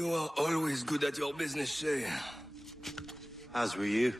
are always good at your business, Shay. As were you.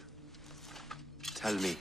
Tell me,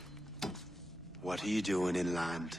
what are you doing inland?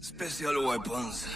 Special weapons.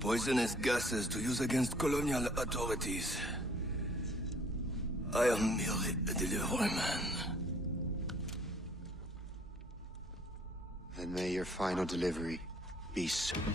Poisonous gases to use against colonial authorities. I am merely a delivery man. Then may your final delivery be soon.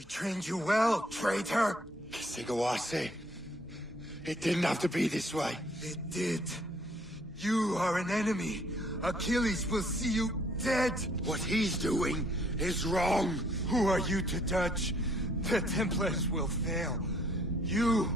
We trained you well, traitor! Kesegowaase. It didn't have to be this way. It did. You are an enemy. Achilles will see you dead. What he's doing is wrong. Who are you to judge? The Templars will fail. You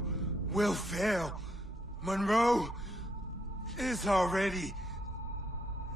will fail. Monro is already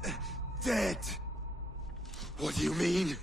uh, dead. What do you mean?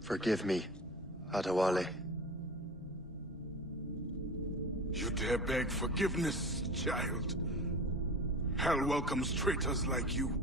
Forgive me, Adewale. You dare beg forgiveness, child? Hell welcomes traitors like you.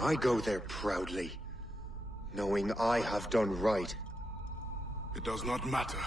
I go there proudly, knowing I have done right. It does not matter.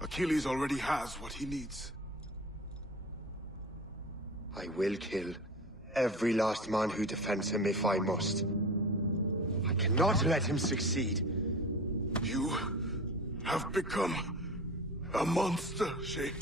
Achilles already has what he needs. I will kill every last man who defends him if I must. I cannot let him succeed. You have become a monster, Shay.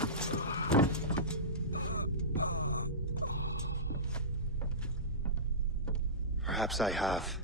Perhaps I have.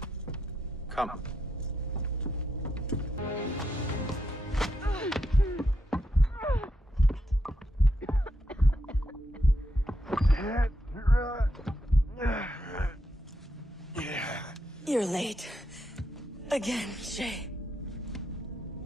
Come. You're late. Again, Shay.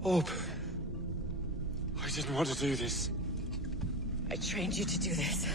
Hope. I didn't want to do this. I trained you to do this.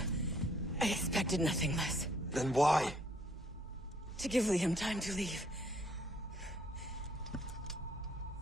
I expected nothing less. Then why? To give Liam time to leave.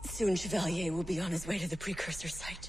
Soon Chevalier will be on his way to the precursor site.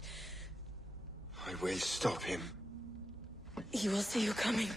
I will stop him. He will see you coming.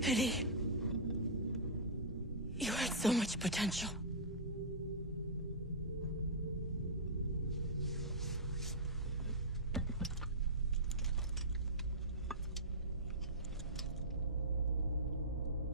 Pity. You had so much potential.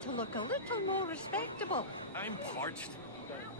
To look a little more respectable. I'm parched.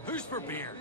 Who's for beer?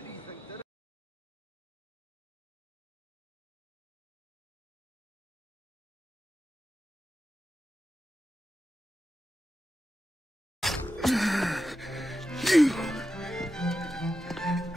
You...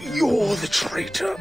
You're the traitor.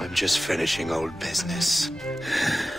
I'm just finishing old business.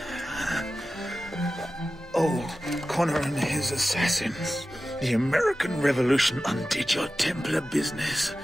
Old Connor and his assassins. The American Revolution undid your Templar business.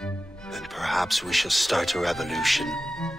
Then perhaps we shall start a revolution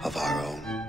of our own.